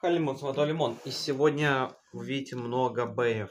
Халимон с водой лимон. И сегодня видите много бэев.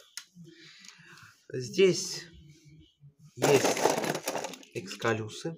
Здесь есть экскалюсы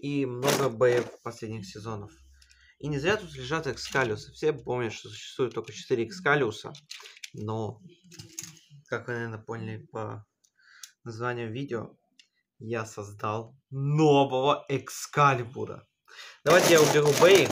и много бэев последних сезонов. И не зря тут лежат экскалюсы. Все помнят, что существует только 4 экскалюса. Но, как вы, наверное, поняли по названию видео, я создал нового экскалибура. Давайте я уберу бэй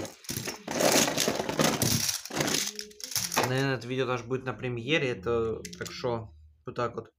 наверное, это видео даже будет на премьере. Это так что вот так вот.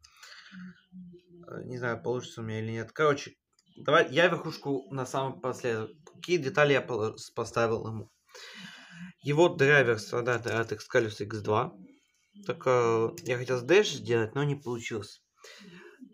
Э, не знаю, получится у меня или нет. Короче, давай я верхушку на самом последнем. Какие детали я поставил ему? Его драйвер страдает от Excalibur X2. Так я хотел с Dash сделать, но не получилось.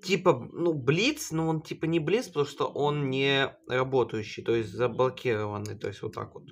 Типа, ну, Блиц, но он типа не Блиц, потому что он не работающий, то есть заблокированный, то есть вот так вот.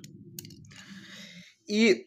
И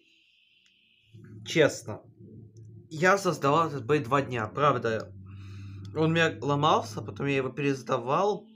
честно, я создавал этот бей два дня, правда. Он у меня ломался, потом я его пересдавал.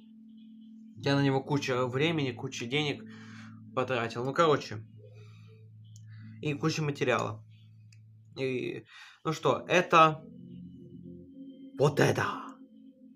Я на него куча времени, куча денег потратил. Ну, короче. И куча материала. И, ну что, это... Вот это!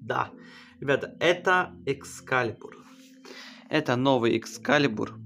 Да. Ребята, это Экскалибур. Это новый Экскалибур.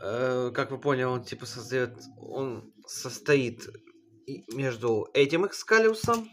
Э, как вы поняли, он типа создает... Он состоит между этим экскалиусом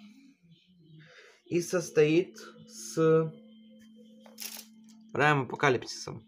и состоит с Райм Апокалипсисом.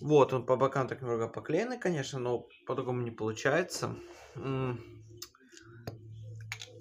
Вот, он по бокам так немного поклеенный, конечно, но по-другому не получается.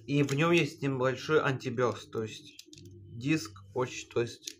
И в нем есть небольшой антиберст, то есть диск очень, то есть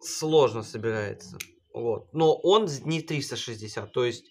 сложно собирается. Вот. Но он не 360, то есть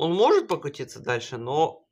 он может покрутиться дальше, но...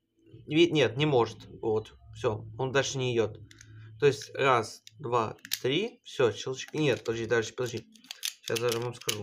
Нет, не может. Вот. Все, он дальше не идет. То есть, раз, два, три. Все, щелчки. Нет, подожди, дальше, подожди. Сейчас даже вам скажу.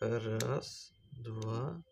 Раз, два,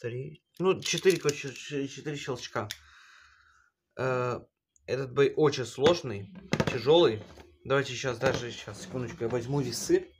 три. Ну, четыре, короче, четыре щелчка. Э, этот бой очень сложный, тяжелый. Давайте сейчас даже, сейчас, секундочку, я возьму весы.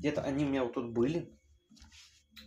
Где-то они у меня вот тут были.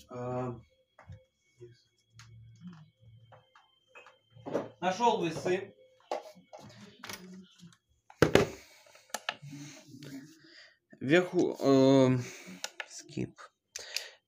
А, Нашел весы. Верху... Э, скип.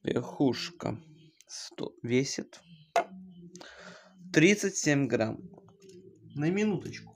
Верхушка 100, весит 37 грамм. На минуточку.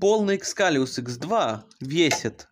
Полный Excalius X2 весит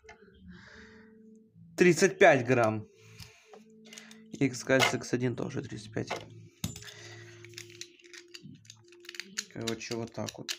35 грамм. X кальций X1 тоже 35. Короче, вот так вот.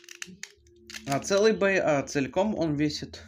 А целый бой, а целиком он весит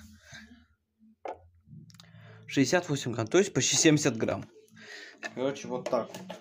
68 грамм, то есть почти 70 грамм. Короче, вот так вот.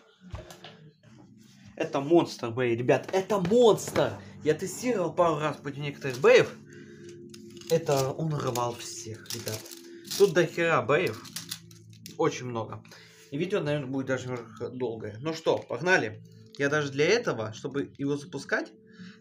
Это монстр бэй, ребят, это монстр! Я тестировал пару раз против некоторых бэев. Это он рвал всех, ребят. Тут до хера бэев очень много. И видео, наверное, будет даже долгое. Ну что, погнали. Я даже для этого, чтобы его запускать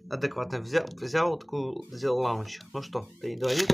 адекватно, взял, взял вот такую, сделал лаунч. Ну что, ты говори.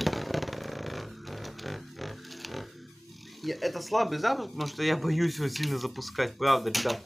Я, это слабый запуск, потому что я боюсь его сильно запускать, правда, ребят.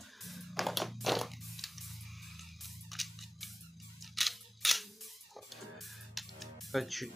Чуть,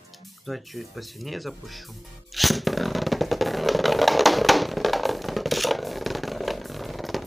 чуть посильнее запущу.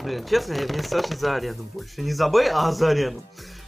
Блин, честно, мне страшно за арену больше. Не за Б, а за арену.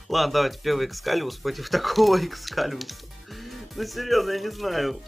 Ладно, давайте первый Экскалиус против такого Экскалиуса. Ну серьезно, я не знаю.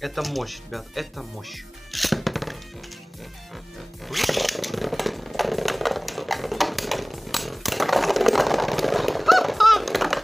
Это мощь, ребят, это мощь.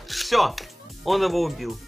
Все, он его убил.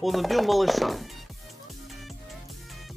Он убил малыша.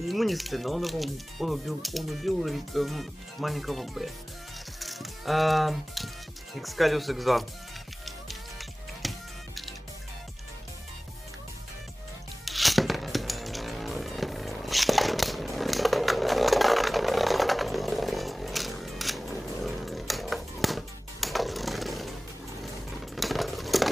Ему не стыдно, он его он убил, он убил э, маленького Б. Excalius X2.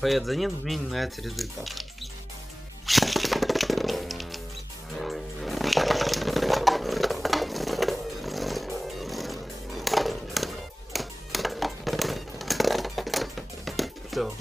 Поэт за ним, мне не нравится результат.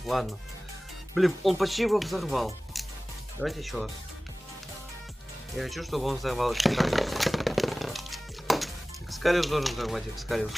Ладно. Блин, он почти его взорвал. Давайте еще раз. Я хочу, чтобы он взорвал Экскалиус. Экскалиус должен взорвать Экскалиус.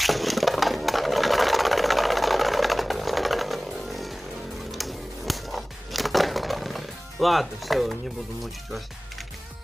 Ладно, все, не буду мучить вас.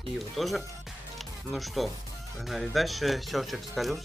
И его тоже. Ну что, погнали дальше. Search Excalibur.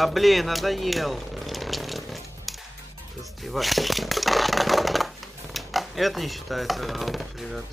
А блин, надоел. Застревай. Это не считается раунд, ребят.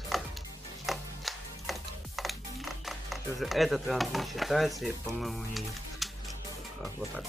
Все же этот раунд не считается, и, по-моему, не... Так, вот так.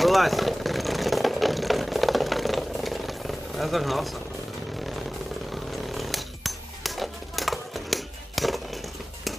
Вылазь. Я.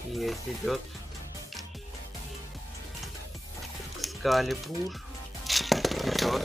Есть, идет. Скалибур. Идет.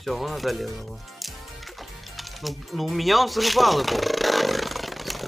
Все, он одолел его. Ну, ну, у меня он взрывал его.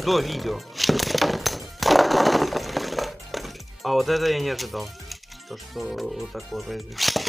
До видео. А вот это я не ожидал. То, что вот такое произойдет.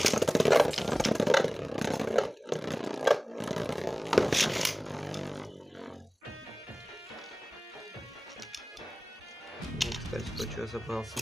Кое-что я забрался.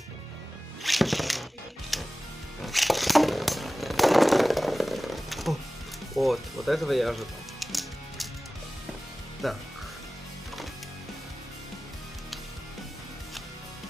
Вот, вот этого я ожидал. Так.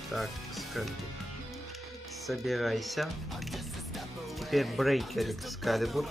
Так, Скальбур. Собирайся. Теперь брейкер Экскалибур.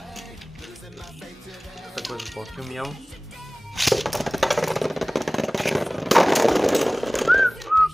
Такой сборки у меня.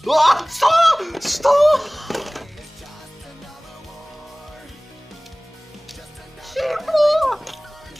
А! Что? Чего?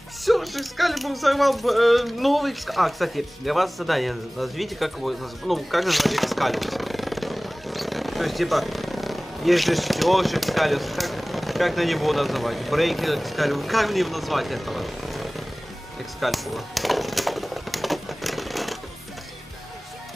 Все же Экскалибур взорвал э, новый А, кстати, для вас задание. Назовите, как его назв... Ну, как назвать Экскалибур. То есть, типа, есть же Сёрш Экскалибур. Как, как на него называть? Брейкер Экскалибур. Как мне назвать этого? Экскалибура.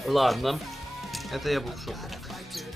Ладно. Это я был в шоке.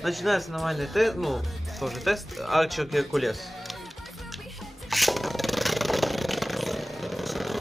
Начинается нормальный тест, ну, тоже тест. Арчер Геркулес.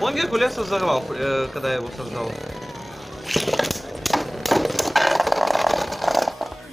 Он Геркулеса взорвал, э, когда я его создал.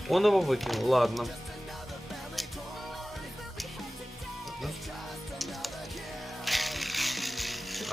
Он его выкинул, ладно.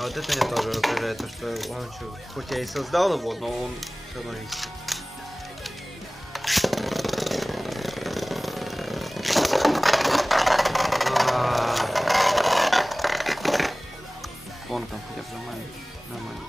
А вот это меня тоже раздражает, то, что он хоть я и создал его, но он все равно висит. Нормально. Нормально.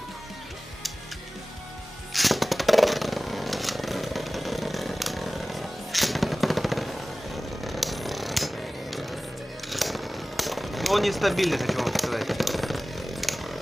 Он нестабильный, хочу вам сказать.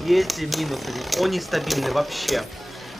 Есть минусы. Он нестабильный вообще.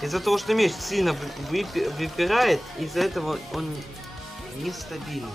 Из-за того, что меч сильно вы- выпи- выпирает, из-за этого он нестабильный.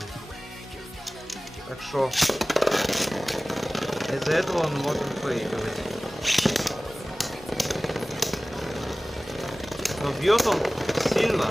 Так что из-за этого он может проигрывать. Но бьет он сильно.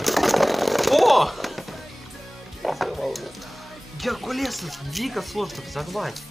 О! Геркулеса дико сложно взорвать.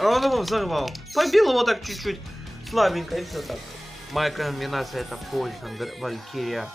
А он его взорвал. Побил его так чуть-чуть. Слабенько и все так. Моя комбинация это Poison, Др- Валькирия,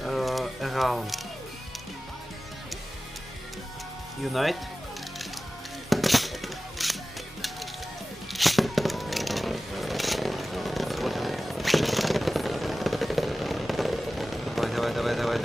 э, Раунд. Юнайт.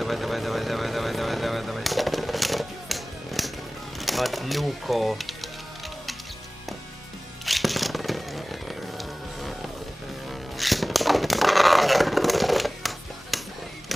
давай, давай, давай, давай, давай, давай, давай, давай. Подлюко.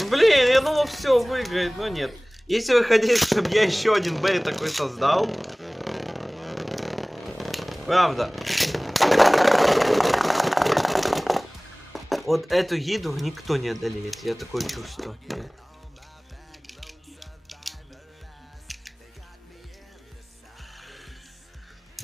Блин, я думал все выиграет, но нет. Если вы хотите, чтобы я еще один Берри такой создал. Правда. Вот эту еду никто не одолеет, я такое чувствую.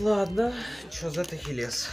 Ладно, что за Ахиллес?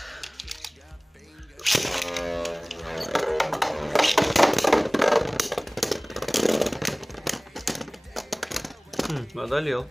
Хм, одолел.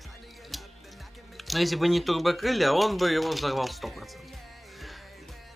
Но если бы не турбокрылья, он бы его взорвал 100%.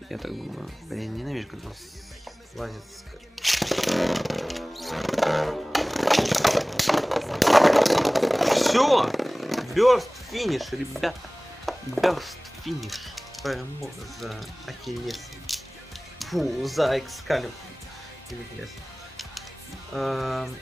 Я так думаю. Блин, ненавижу, когда он лазит с... Все! Бёрст финиш, ребята. Бёрст финиш. Перемога за Ахиллесом. Фу, за Экскалиб. Ахиллес. Эм,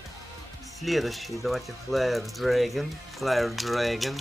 Следующий, давайте Flare Dragon. Flare Dragon.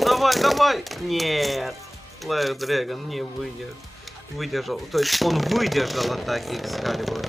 Давай, давай! Нет! Flare Dragon не выдержал. Выдержал. То есть он выдержал атаки Экскалибура.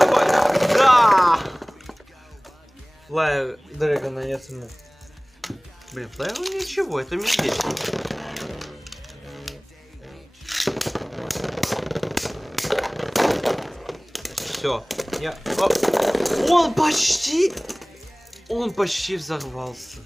Давай! Да! Flare Dragon нанес ему. Блин, ну ничего, это медведь. Все. Я... О! Он почти... Он почти взорвался.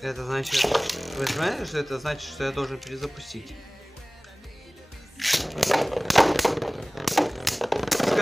Это значит... Вы понимаете, что это значит, что я должен перезапустить?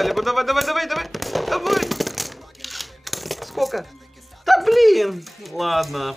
Скалибу, давай, давай, давай, давай! Давай! Сколько? Да блин! Ладно.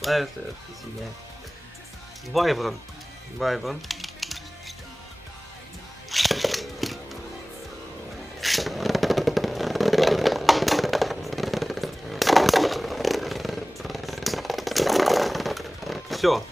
Извиняюсь. Вайброн. Вайброн. Все,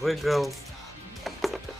выиграл.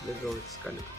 Выиграл Экскалибур.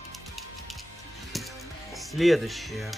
Следующее.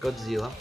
Годзилла.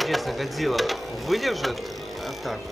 Интересно, Годзилла выдержит атаку?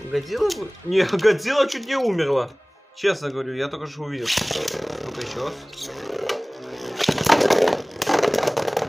Годзилла? Не, Годзилла чуть не умерла. Честно говорю, я только что увидел. Ну-ка еще раз.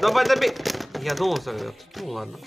Давай добей! Я думал взорвет. Ну ладно.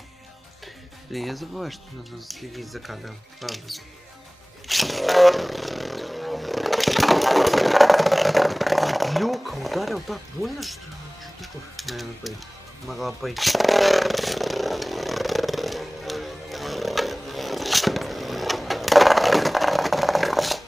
Блин, я забываю, что надо следить за кадром. Правда. Люк ударил так больно, что не кровь, наверное, пой- могла пойти.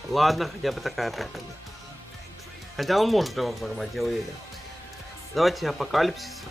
Ладно, хотя бы такая прикольная. Хотя он может его взорвать, я уверен. Давайте апокалипсиса.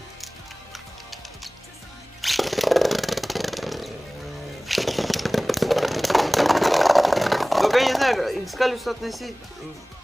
Знаю, Экскалиус относить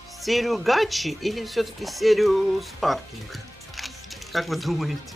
в серию Гачи или все-таки серию Спаркинг? Как вы думаете?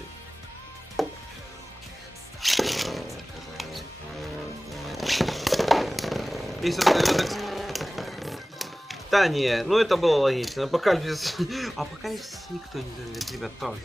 Да не, ну это было логично. Апокалипсис... Апокалипсис никто не заведет, ребят, правда.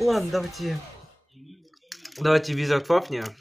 Ладно, давайте... Давайте Wizard Fafnia.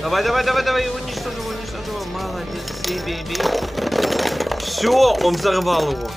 Давай, давай, давай, давай, уничтожи его, уничтожи его. Молодец, бейби. Все, он взорвал его.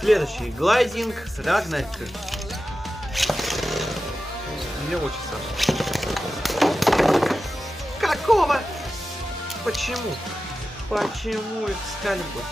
Следующий. Глайдинг Рагнарк. Мне очень страшно. Какого? Почему? Почему Экскалибур?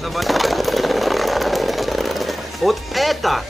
Давай. Вот это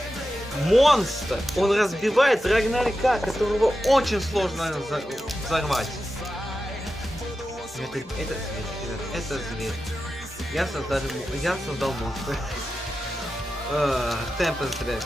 монстр! Он разбивает Рагнарика, которого очень сложно взорвать. Это, это зверь, ребят, это зверь. Я создал, я создал монстра. Темпест Дрэгон.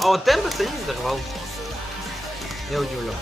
А вот Темпест я не взорвал. Я удивлен.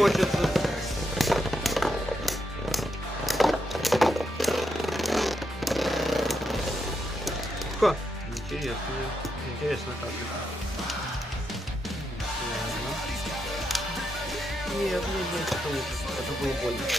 хочется. Ка. Интересно. Интересно как это. Нет, нет, нет, это было больно.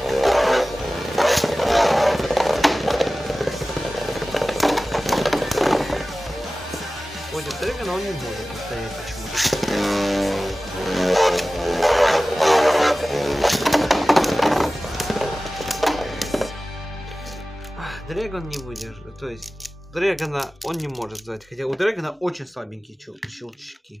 Дрэгон не выдержит. То есть Дрэгона он не может сдать. Хотя у Дрэгона очень слабенькие чел- щелчки.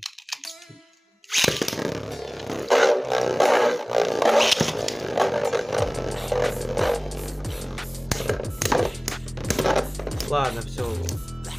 Ладно, все.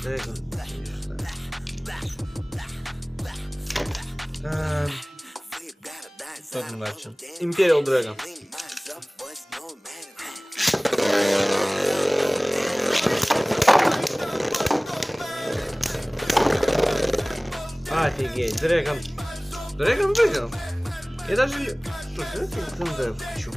Дрэгон. Эм, там дальше? Империал Дрэгон. Офигеть, Дрэгон. Дрэгон выиграл. Я даже... Слушай, в ДНД хочу.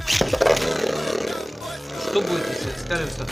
Что будет, если скажемся?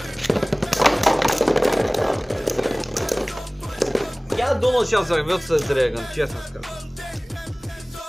Я думал, сейчас взорвется Дрэгон, честно скажу.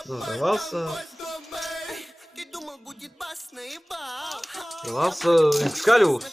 Ну, взорвался. Взорвался Экскалиус.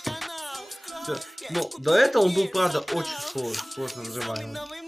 Ну, до этого он был, правда, очень сложно, сложно взрываемый.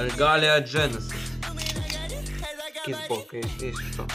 Регалия Дженесис. Китбок, если что.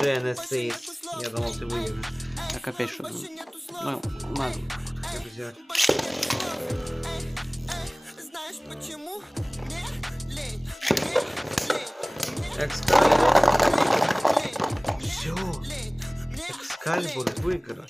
Genesis. Я думал, ты выиграешь. Так, опять что-то. Ну, хотя бы взять. Экскалибур. Все. Экскалибур выиграл.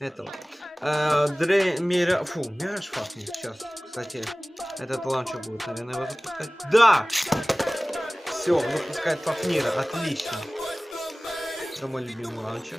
Этого. Э, Дре... Мира... Фу, Мираж факнул сейчас. Кстати, этот лаунчер будет, наверное, его запускать. Да! Все, выпускает Фafнира. Отлично. Это мой любимый лаунчер.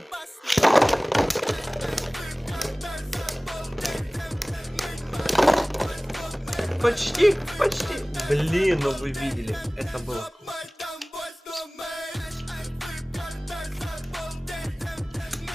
Почти, почти. Блин, ну вы видели. Это было.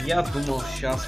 Я думал, сейчас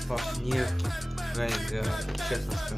Фафнир проиграет, честно скажу.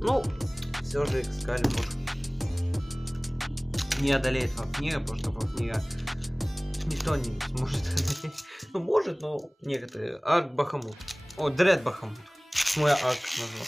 Ну, все же Экскалибур не одолеет Фафнира, потому что Фафнира никто не сможет одолеть. Ну, может, но некоторые. Арк Бахамут. О, Дред Бахамут. Почему я Арк назвал?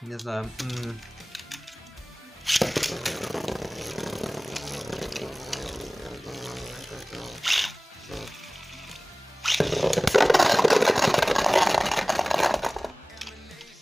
Не знаю. м.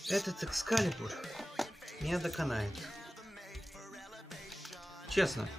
Этот Экскалибур не доконает. Честно.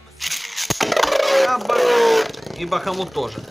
А Бахамут... И Бахамут тоже.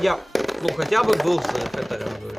Я, ну хотя бы был взрыв, это радует.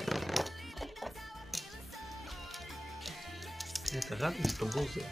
Это радует, что был это.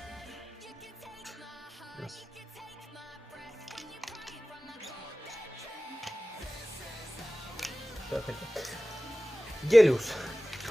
Гелиус.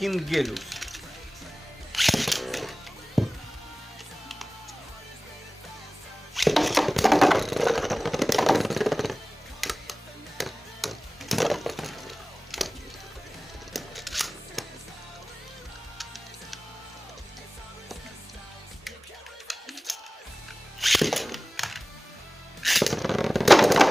Кинг Гелиус.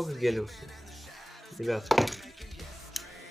Сколько Гелиусу? Ребят.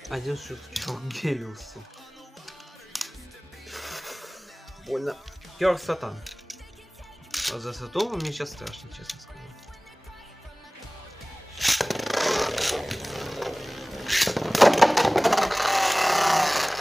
Один щелчок Гелиусу. Больно. Керк Сатан. А за Сатова мне сейчас страшно, честно скажу.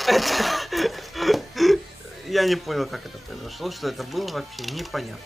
Это... Я не понял, как это произошло, что это было вообще непонятно.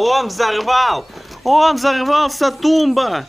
Он взорвал! Он взорвался, Тумба!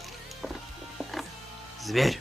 Зверь.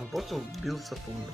Он просто убил Сатумба.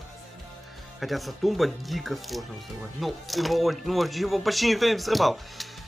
Хотя Сатумба дико сложно взрывать. Ну, его, ну, его почти никто не взрывал.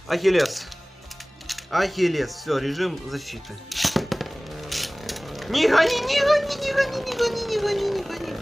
Ахиллес. Ахиллес. Все, режим защиты. Не гони, не гони, не гони, не гони, не гони, не гони.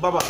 Баба.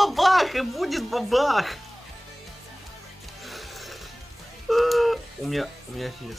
Бабах, и будет бабах. У меня, у меня ахиллес.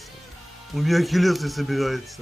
У меня ахиллес не собирается.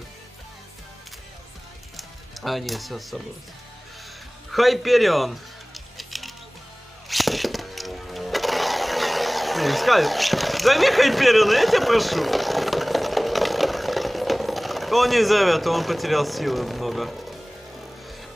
А, нет, все собралось. Хайперион. Скай, займи Хайпериона, я тебя прошу. Он не зовет, он потерял силы много.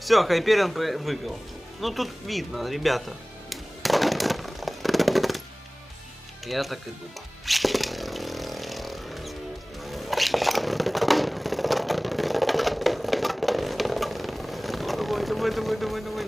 Все, Хайперион выиграл. Ну тут видно, ребята. Я так и думал. Давай, давай, давай, давай, давай.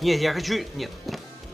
Нет, я хочу... Нет.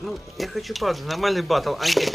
Ну, я хочу, правда, нормальный батл, а не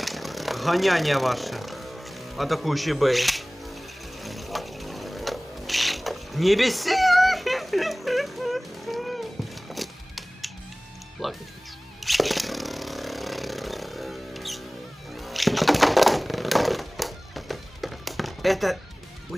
гоняние ваше. Атакующий Бэй. Не беси!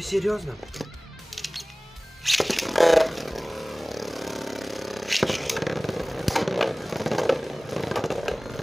Серьезно?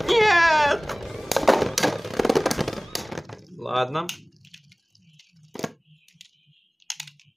Нет! Ладно.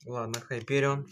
Ладно, Хайперион.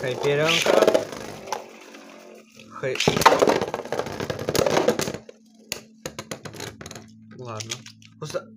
Хайперионка. Хай... Ладно. Просто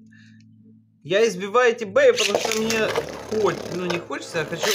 я избиваю эти бэи, потому что мне хоть, ну не хочется, я хочу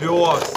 бёс.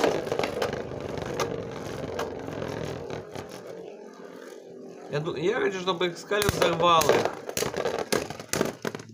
Я, я хочу, чтобы Экскалиб взорвал их.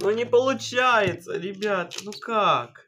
Но не получается, ребят, ну как?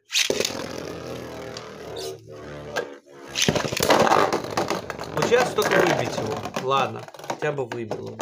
Получается только выбить его. Ладно, хотя бы выбил его.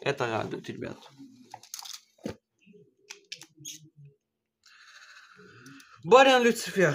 Это радует, ребят. Барин Люцифер.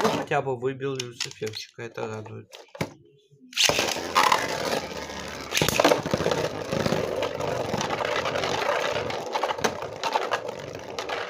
Ну, хотя бы выбил Люциферчика, это радует.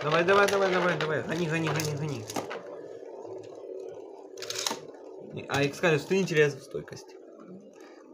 Давай, давай, давай, давай, давай. Гони, гони, гони, гони. А Экскалиус, ты не теряй стойкость.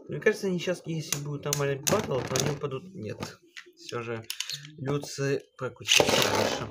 Мне кажется, они сейчас, если будут нормальный батл, то они упадут. Нет. Все же Люци прокрутился раньше.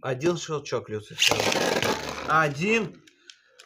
Один щелчок, Люцифер. Один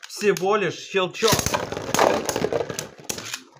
всего лишь щелчок.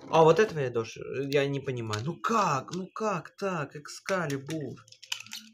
А вот этого я тоже, я не понимаю. Ну как, ну как так, Экскалибур?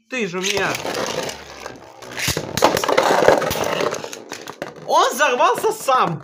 Ты же у меня... Он взорвался сам!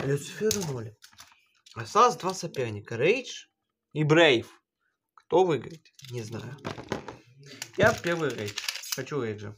Люцифер ноль. Осталось два соперника. Рейдж и Брейв. Кто выиграет? Не знаю. Я первый рейдж. Хочу рейджа.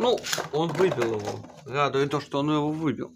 Ну, он выбил его. Радует то, что он его выбил.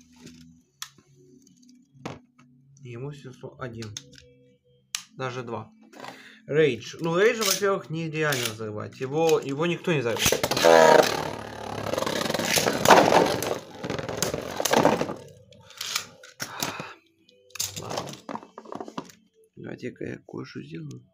Ему 701. Даже два. Рейдж. Ну, Рейджа, во-первых, нереально взорвать. Его, его никто не взорвет. Давайте-ка я кое-что сделаю.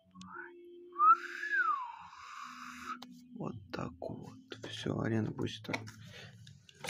Вот так вот. Все, арена будет так.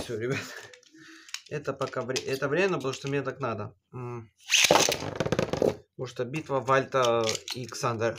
Все, ребят. Это пока вре... это время, потому что мне так надо. Потому что битва Вальта и Ксандер.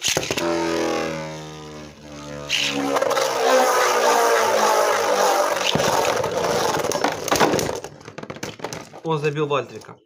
Он забил Вальтрика.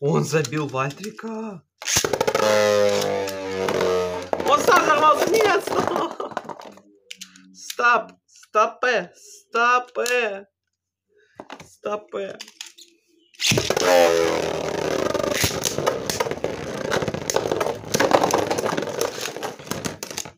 Он забил Вальтрика. Он сам взорвался. Нет. Стоп. Стопе. Э, Стопе. Э. Стопе.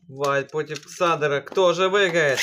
Валь против Ксандера. Кто же выиграет?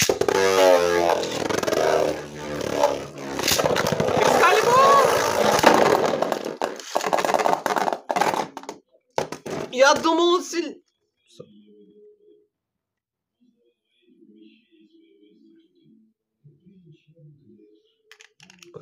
Я думал, он сильнее.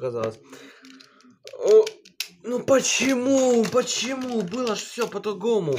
Показалось. О, ну почему? Почему? Было ж все по-другому.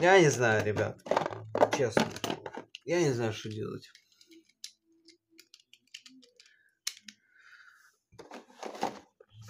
Я не знаю, ребят. Честно. Я не знаю, что делать.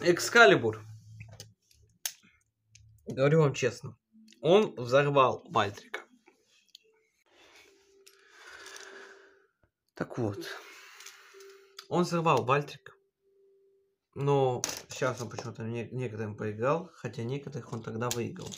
Экскалибур. Говорю вам честно. Он взорвал Мальтрика. Так вот. Он взорвал Бальтрик. Но сейчас он почему-то не, некоторым проиграл. Хотя некоторых он тогда выиграл.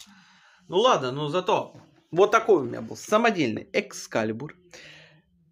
Ну ладно, но зато вот такой у меня был самодельный экскалибур.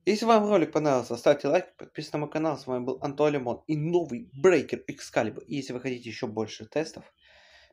Если вам ролик понравился, ставьте лайк, подписывайтесь на мой канал. С вами был Антон Лимон и новый брейкер экскалибур. Если вы хотите еще больше тестов,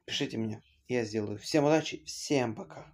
пишите мне, я сделаю. Всем удачи, всем пока.